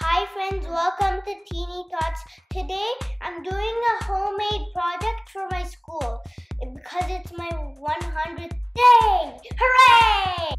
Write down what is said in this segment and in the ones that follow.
Hi friends, welcome to Teeny Tots. Today I'm doing a homemade project for my school because it's my 100th day. Hooray!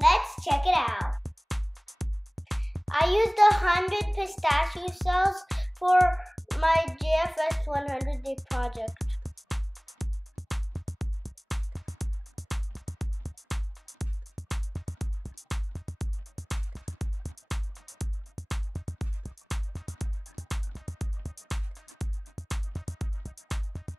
Let's check it out. I used 100 pistachio cells for my JFS 100 day project.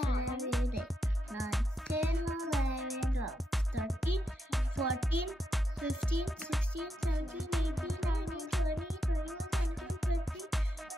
10, 9, 10, 11, 12, 13, 14, 15, 16, 17, 18, 19, 20, 21, 22, 23,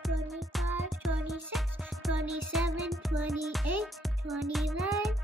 25, 26, 27, 28, 29,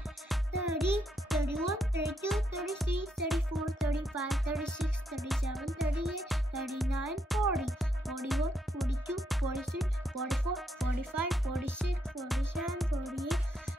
30, 31, 32, 33, 34, 35, 36, 37, 38, 39, 40, 41, 42, 43, 44, 45, 46, 47, 48,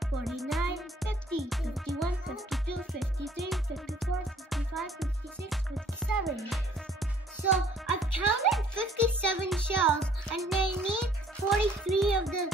49, 50, 51, 52, 53, 54, 55, 56, 57. So I've counted 57 shells and I need 43 of the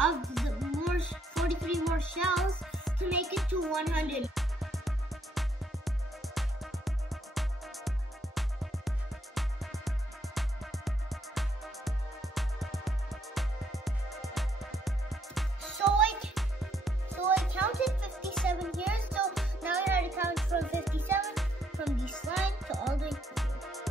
of the more 43 more shells to make it to 100.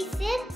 86,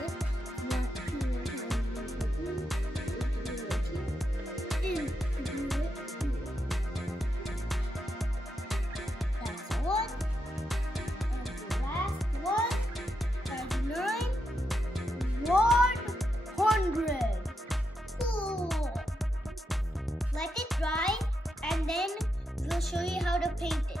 show you how to paint it.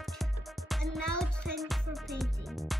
And now it's time for painting.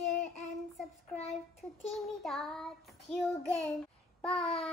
Share, and subscribe to Teeny Tots. See you again. Bye.